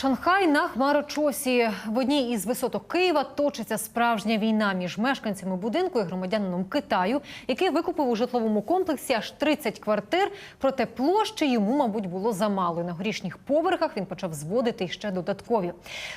Шанхай на хмарочосі. В одній із висоток Києва точиться справжня війна між мешканцями будинку і громадянином Китаю, який викупив у житловому комплексі аж 30 квартир. Проте площі йому, мабуть, було замало. На горішніх поверхах він почав зводити ще додаткові.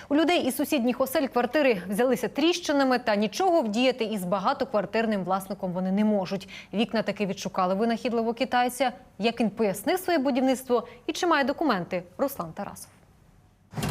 У людей із сусідніх осель квартири взялися тріщинами, та нічого вдіяти із багатоквартирним власником вони не можуть. Вікна таки відшукали винахідливо китайця. Як він пояснив своє будівництво і чи має документи Руслан Тарасов.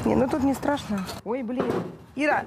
Не, ну тут не страшно. Ой, блин. Ира,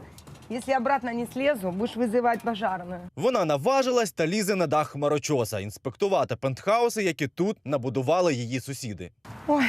если обратно не слезу, будешь вызывать пожарную. Вона наважилась та лізе на дах хмарочоса інспектувати пентхауси, які тут набудували її сусіди. Ой,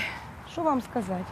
что вам сказать?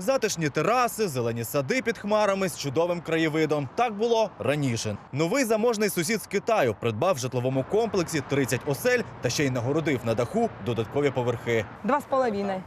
Затишні тераси, зелені сади під хмарами з чудовим краєвидом. Так було раніше. Новий заможний сусід з Китаю придбав в житловому комплексі 30 осель та ще й нагородив на даху додаткові поверхи. Два с половиной.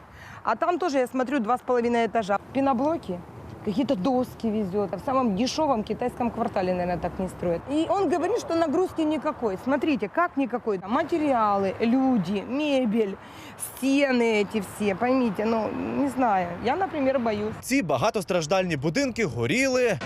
А там тоже, я смотрю, два с половиной этажа. Пеноблоки, какие-то доски везет. В самом дешевом китайском квартале, наверное, так не строят. И он говорит, что нагрузки никакой. Смотрите, как никакой. Материалы, люди, мебель, стены эти все, поймите, ну, не знаю. Я, например, боюсь. Ці багатостраждальні будинки горіли.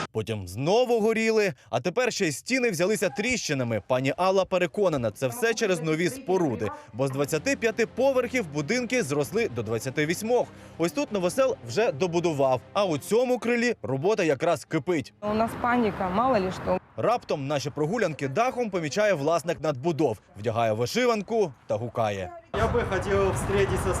Потім знову горіли, а тепер ще й стіни взялися тріщинами. Пані Алла переконана, це все через нові споруди. Бо з 25 поверхів будинки зросли до 28. Ось тут новосел вже добудував. А у цьому крилі робота якраз кипить. У нас паніка, мало ли что. Раптом наші прогулянки дахом помічає власник надбудов, вдягає вишиванку та гукає. Я бы хотел встретиться с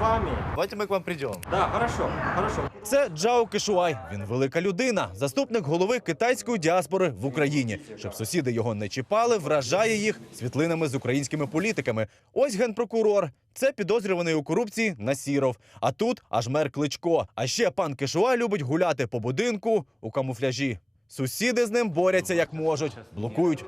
вами. Давайте ми к вам прийдемо. Да, хорошо, хорошо. Це Джао Кишуай. Він велика людина, заступник голови китайської діаспори в Україні. Щоб сусіди його не чіпали, вражає їх світлинами з українськими політиками. Ось генпрокурор. Це підозрюваний у корупції Насіров. А тут аж мер Кличко. А ще пан Кишуай любить гуляти по будинку у камуфляжі. Сусіди з ним борються як можуть, блокують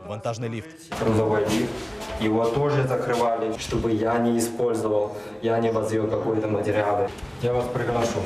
вантажний ліфт. Грузовой лифт. Его тоже закрывали, чтобы я не использовал, я не возил какой-то материалы. Я вас приглашу.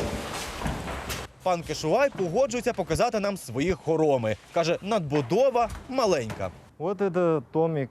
Пан Кишуай погоджується показати нам свої хороми. Каже, надбудова маленька. Вот это домик,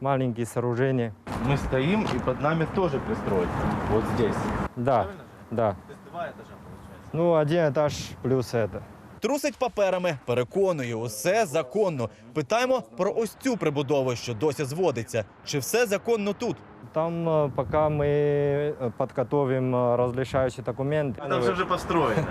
маленькие сооружения. Мы стоим, и под нами тоже пристроится. Вот здесь. Да, да. То есть два этажа получается. Ну, один этаж плюс это. Трусить паперами, переконує, усе законно. Питаємо про ось цю прибудову, що досі зводиться. Чи все законно тут? Там э, пока мы э, подготовим э, разрешающие документы. Там все уже построено.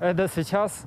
Это сейчас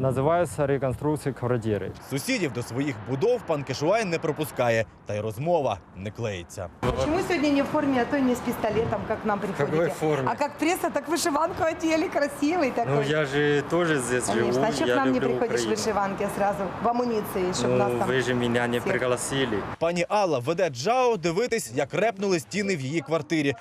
называется реконструкция квартиры. Сусідів до своїх будов пан Кишуай не пропускає, та й розмова не клеїться. Почему сегодня не в форме, а то и не с пистолетом, как к нам приходите? Какой форме? А как пресса, так вышиванку одели, красивый такой. Ну, я же тоже здесь Конечно. живу, А что к я нам не люблю приходишь в Украину. вышиванке сразу, в амуниции, чтобы нас Ну, там... вы же меня не всех. пригласили. Пані Алла веде Джао дивитись, як репнули стіни в її квартирі.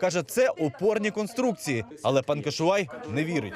Каже, це опорні конструкції. Але пан Кишуай не вірить.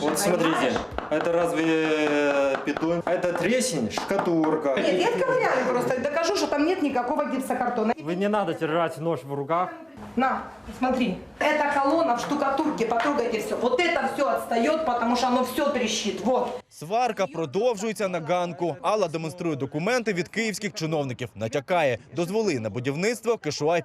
Вот смотрите, это разве Yeah. э, бетон? Это тресень, шкатурка. Нет, я отковыряю просто, докажу, что там нет никакого гипсокартона. Вы не надо держать нож в руках. На, смотри. Это колонна в штукатурке, потрогайте все. Вот это все отстает, потому что оно все трещит. Вот. Сварка продовжується на ганку. Алла демонструє документи від київських чиновників. Натякає, дозволи на будівництво Кишуай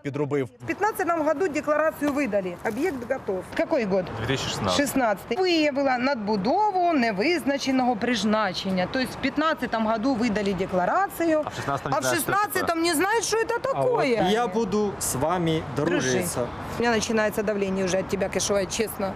підробив. В 2015 году декларацию выдали. Объект готов. Какой год? 2016. 16. Виявила надбудову невизначеного призначення. Тобто в 15 году видали декларацію, А в 16 а в 16 не знають, що це А вот таке. я буду с вами дружиться. У меня начинается давление уже от тебя, Кишуай, честно.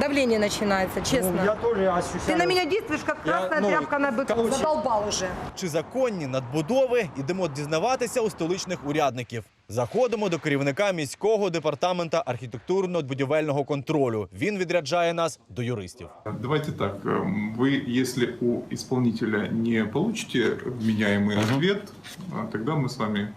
Давление начинается, честно. Ну, я тоже ощущаю. Ты на меня действуешь, как Я, красная ну, тряпка на быка. короче- Задолбал уже. Чи законні надбудови ідемо дізнаватися у столичних урядників. Заходимо до керівника міського департамента архітектурно-будівельного контролю. Він відряджає нас до юристів. Давайте так. эм, Вы, если у исполнителя не получите вменяемый ответ, а, тогда мы с вами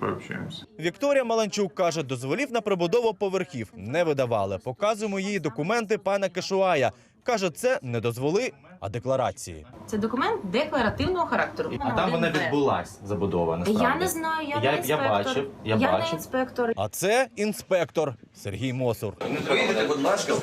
пообщаемся. Вікторія Маланчук каже, дозволів на прибудову поверхів не видавали. Показуємо їй документи пана Кишуая. Каже, це не дозволи, а декларації. Це документ декларативного характеру. А там вона відбулась забудова. Насправді. Я не знаю, я, Я- не я інспектор. бачив, я не бачив. інспектор. А це інспектор Сергій Мосур. Вийдете, будь ласка,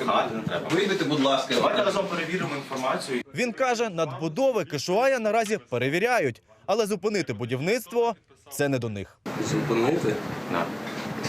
вийдете, будь ласка. Давайте разом перевіримо інформацію. Він каже, надбудови Кишуая наразі перевіряють, але зупинити будівництво це не до них. Зупинити. На.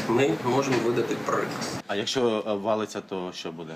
ми можемо видати приказ. А якщо е, валиться, то що буде?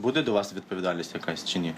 Буде до вас відповідальність якась чи ні?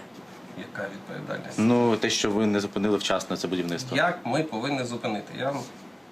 Яка відповідальність? Ну, те, що ви не зупинили вчасно це будівництво. Як ми повинні зупинити? Я вам,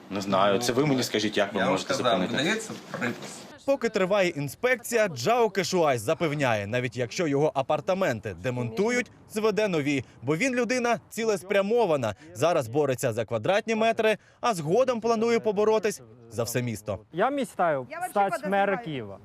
Не знаю. Це ви мені скажіть, як ви я вам можете сказав, зупинити. видається припис. Поки триває інспекція, Джао Кешуай запевняє, навіть якщо його апартаменти демонтують, зведе нові, бо він людина цілеспрямована. Зараз бореться за квадратні метри, а згодом планує поборотись за все місто. Я мечтаю Я вообще стать подозреваю. мэром Киева.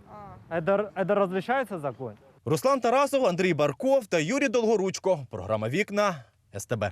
А. Это, это различается закон? Руслан Тарасов, Андрій Барков та Юрій Долгоручко. Програма Вікна СТБ.